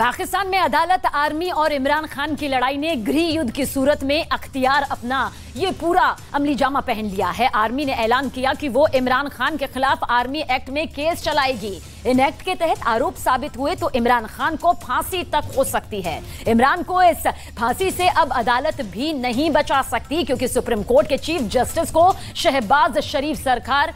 पाकिस्तान में अदालत, आर्मी और इमरान खान की लड़ाई ने गृह युद्ध की सूरत में अख्तियार अपना ये पूरा अमली जामा पहन लिया है। आर्मी ने ऐलान किया कि वो इमरान खान के खिलाफ आर्मी एक्ट में केस चलाएगी। इन एक्ट के तहत आरोप साबित हुए तो इमरान खान को फांसी तक हो सकती है। इमरान को इस फांसी से अब अदालत भी नहीं बचा सकती क्योंकि सुप्रीम कोर्ट के चीफ जस्टिस को शहबाज शरीफ सरकार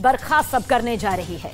बर्खास्त करने जा रही है।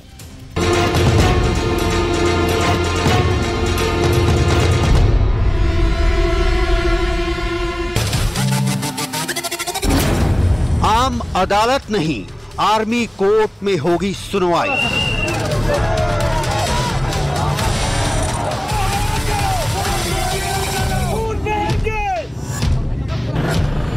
अदालत नहीं, आर्मी कोर्ट में होगी सुनवाई।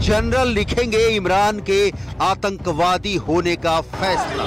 जनरल लिखेंगे इमरान के आतंकवादी होने का फैसला।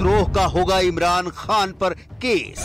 देशद्रोह का होगा इमरान खान पर केस।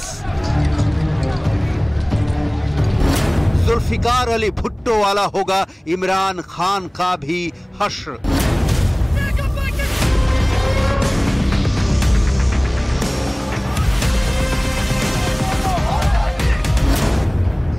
जुल्फिकार अली भुट्टो वाला होगा इमरान खान का भी हश्र।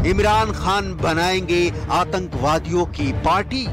इमरान खान बनाएँगे आतंकवादियों की पार्टी।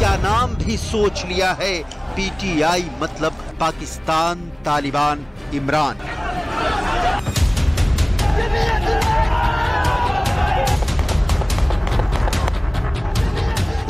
क्या नाम भी सोच लिया है? पीटीआई मतलब पाकिस्तान तालिबान इमरान।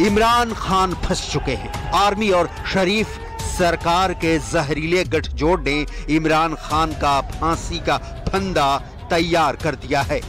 इमरान खान फंस चुके हैं। आर्मी और शरीफ सरकार के जहरीले गठजोड़ ने इमरान खान का फांसी का फंदा तैयार कर दिया है।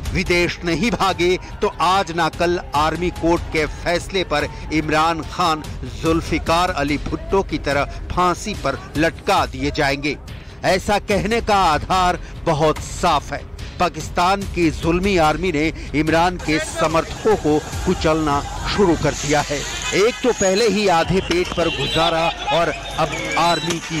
विदेश नहीं भागे तो आज ना कल आर्मी कोर्ट के फैसले पर इमरान खान जुल्फिकार अली भुट्टो की तरह फांसी पर लटका दिए जाएँगे। ऐसा कहने का आधार बहुत साफ़ है। पाकिस्तान की जुल्मी आर्मी ने इमरान के समर्थकों को कुचलना शुरू कर दिया है। एक तो पहले ही आधे पेट पर गुजारा और अब आर्मी की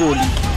गोली।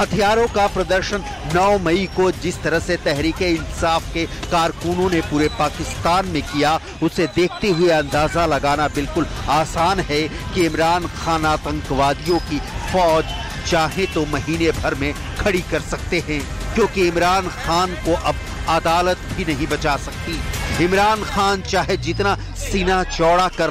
हथियारों का प्रदर्शन 9 मई को जिस तरह से तहरीक इंसाफ के कारकुनों ने पूरे पाकिस्तान में किया, उसे देखते हुए अंदाज़ा लगाना बिल्कुल आसान है कि इमरान खान आतंकवादियों की फौज चाहे तो महीने भर में खड़ी कर सकते हैं, क्योंकि इमरान खान को अब अदालत भी नहीं बचा सकती। इमरान खान चाहे जितना सीना चौड़ा कर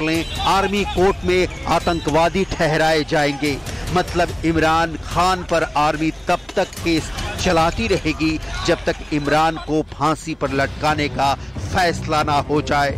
लें, आर्मी कोर्ट में आतंकवादी ठहराए जाएँगे। मतलब इमरान खान पर आर्मी तब तक केस चलाती रहेगी जब तक इमरान को फांसी पर लटकाने का फैसला ना हो जाए।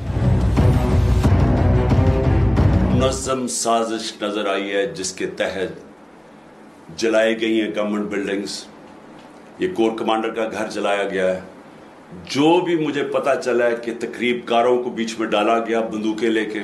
मुनज़म साजिश नज़र आई है जिसके तहत जलाई गई हैं गवर्नमेंट बिल्डिंग्स ये कोर कमांडर का घर जलाया गया है। जो भी मुझे पता चला है कि तकरीबकारों को बीच में डाला गया बंदूकें लेके,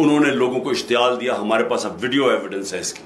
उन्होंने लोगों को इश्तियाल दिया। हमारे पास अब वीडियो एविडेंस है इसकी।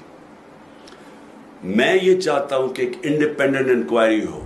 मैं ये चाहता हूँ कि एक इंडिपेंडेंट इंक्वायरी हो।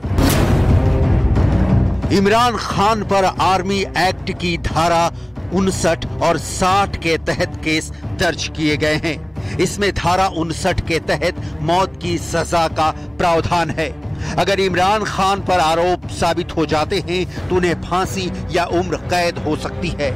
इमरान खान पर आर्मी एक्ट की धारा उनसठ और साठ के तहत केस दर्ज किए गए हैं। इसमें धारा उनसठ के तहत मौत की सजा का प्रावधान है। अगर इमरान खान पर आरोप साबित हो जाते हैं तो उन्हें फांसी या उम्र कैद हो सकती है।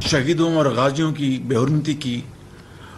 शहीदों और गाजियों की बेहरमती की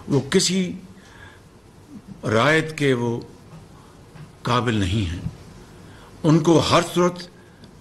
वो किसी रायत के वो काबिल नहीं हैं। उनको हर सूरत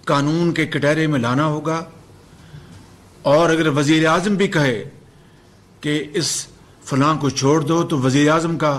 कानून के कटहरे में लाना होगा। और अगर वज़ीर आज़म भी कहे कि इस फलां को छोड़ दो तो वज़ीर आज़म का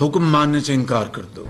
हुक्म मानने से इनकार कर दो।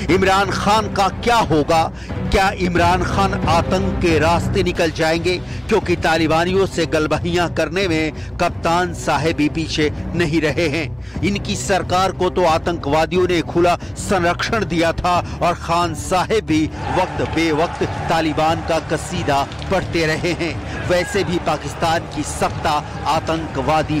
इमरान खान का क्या होगा? क्या इमरान खान आतंक के रास्ते निकल जाएँगे? क्योंकि तालिबानियों से गलबहियाँ करने में कप्तान साहेब भी पीछे नहीं रहे हैं। इनकी सरकार को तो आतंकवादियों ने खुला संरक्षण दिया था और खान साहेब भी वक्त बेवक्त तालिबान का कसीदा पढ़ते रहे हैं। वैसे भी पाकिस्तान की सत्ता आतंकवादी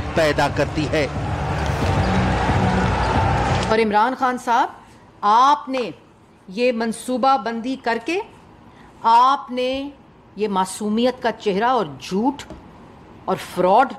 पैदा करती है। और इमरान खान साहब, आपने ये मंसूबा बंदी करके आपने ये मासूमियत का चेहरा और झूठ और फ्रॉड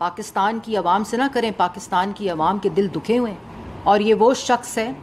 पाकिस्तान की आवाम से ना करें, पाकिस्तान की आवाम के दिल दुखे हुए हैं। और ये वो शख्स है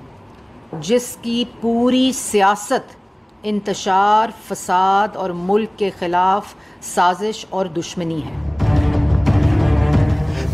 जिसकी पूरी सियासत, इंतशार, फसाद और मुल्क के खिलाफ साजिश और दुश्मनी है।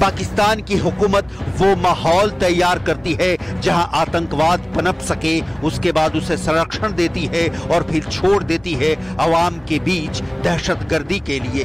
पाकिस्तान की हुकूमत वो माहौल तैयार करती है जहाँ आतंकवाद पनप सके, उसके बाद उसे संरक्षण देती है और फिर छोड़ देती है अवाम के बीच दहशतगर्दी के लिए।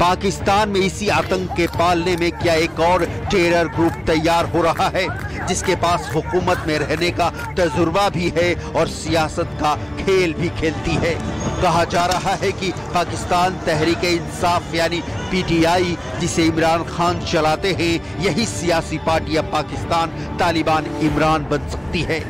पाकिस्तान में इसी आतंक के पालने में क्या एक और टेरर ग्रुप तैयार हो रहा है, जिसके पास हुकूमत में रहने का तजुर्बा भी है और सियासत का खेल भी खेलती है? कहा जा रहा है कि पाकिस्तान तहरीक इंसाफ, यानी पीटीआई, जिसे इमरान खान चलाते हैं, यही सियासी पार्टी अब पाकिस्तान तालिबान इमरान बन सकती है।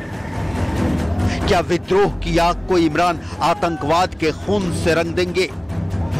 क्या विद्रोह की आग को इमरान आतंकवाद के खून से रंग देंगे?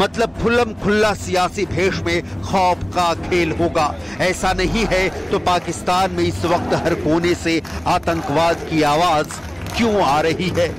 मतलब खुल्लम खुल्ला सियासी भेष में खौफ का खेल होगा। ऐसा नहीं है तो पाकिस्तान में इस वक्त हर कोने से आतंकवाद की आवाज़ क्यों आ रही है?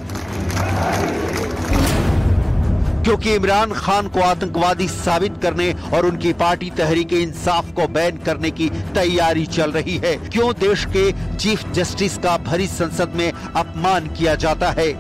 क्योंकि इमरान खान को आतंकवादी साबित करने और उनकी पार्टी तहरीक इंसाफ को बैन करने की तैयारी चल रही है। क्यों देश के चीफ जस्टिस का भरी संसद में अपमान किया जाता है?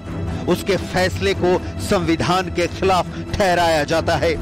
उसके फैसले को संविधान के खिलाफ ठहराया जाता है।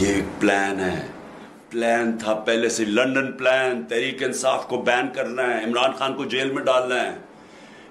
ये प्लान है। प्लान था पहले से लंदन प्लान तहरीक इंसाफ को बैन करना है, इमरान खान को जेल में डालना है।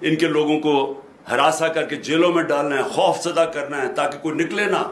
इनके लोगों को हरासा करके जेलों में डालना है, खौफ सदा करना है, ताकि कोई निकले ना।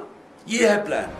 ये है प्लान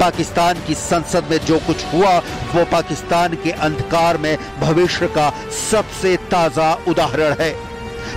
पाकिस्तान की संसद में जो कुछ हुआ, वो पाकिस्तान के अंधकार में भविष्य का सबसे ताज़ा उदाहरण है।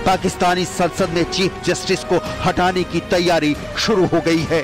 पाकिस्तानी संसद में चीफ जस्टिस को हटाने की तैयारी शुरू हो गई है।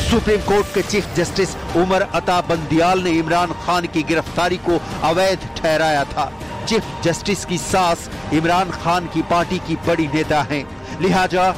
सुप्रीम कोर्ट के चीफ जस्टिस उमर अता बंदियाल ने इमरान खान की गिरफ्तारी को अवैध ठहराया था। चीफ जस्टिस की सास इमरान खान की पार्टी की बड़ी नेता हैं। लिहाजा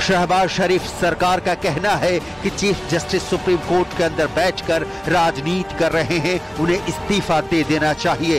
शहबाज शरीफ सरकार का कहना है कि चीफ जस्टिस सुप्रीम कोर्ट के अंदर बैठकर राजनीति कर रहे हैं, उन्हें इस्तीफा दे देना चाहिए।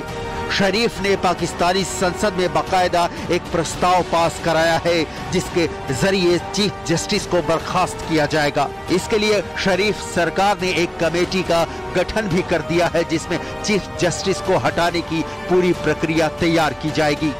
शरीफ ने पाकिस्तानी संसद में बाकायदा एक प्रस्ताव पास कराया है, जिसके ज़रिए चीफ जस्टिस को बर्खास्त किया जाएगा। इसके लिए शरीफ सरकार ने एक कमेटी का गठन भी कर दिया है, जिसमें चीफ जस्टिस को हटाने की पूरी प्रक्रिया तैयार की जाएगी।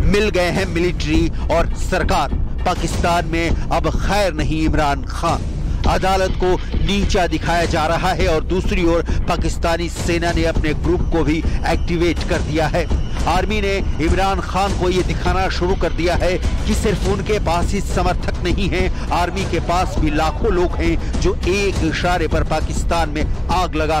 मिल गए हैं मिलिट्री और सरकार। पाकिस्तान में अब खैर नहीं इमरान खान। अदालत को नीचा दिखाया जा रहा है और दूसरी ओर पाकिस्तानी सेना ने अपने ग्रुप को भी एक्टिवेट कर दिया है। आर्मी ने इमरान खान को ये दिखाना शुरू कर दिया है कि सिर्फ़ उनके पास ही समर्थक नहीं है। आर्मी के पास भी लाखों लोग हैं जो एक इशारे पर पाकिस्तान में आग लगा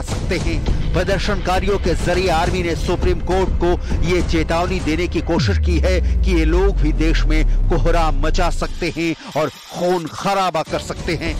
सकते हैं। प्रदर्शनकारियों के ज़रिए आर्मी ने सुप्रीम कोर्ट को ये चेतावनी देने की कोशिश की है कि ये लोग भी देश में कोहराम मचा सकते हैं और खून खराबा कर सकते हैं।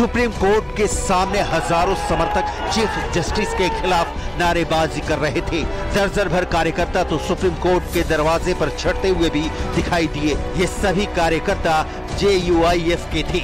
सुप्रीम कोर्ट के सामने हज़ारों समर्थक चीफ जस्टिस के खिलाफ नारेबाजी कर रहे थे। दर्जन भर कार्यकर्ता तो सुप्रीम कोर्ट के दरवाजे पर चढ़ते हुए भी दिखाई दिए। ये सभी कार्यकर्ता जेयूआईएफ के थे,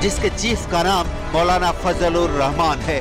जिसके चीफ का नाम मौलाना फजल रहमान है।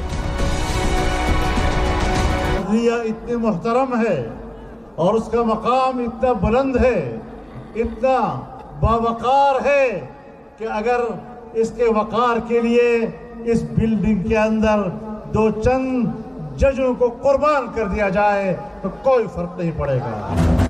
इतनी मोहतरम है और उसका मकाम इतना बुलंद है, इतना बावकार है कि अगर इसके वकार के लिए इस बिल्डिंग के अंदर दो चंद जजों को कुर्बान कर दिया जाए तो कोई फ़र्क नहीं पड़ेगा।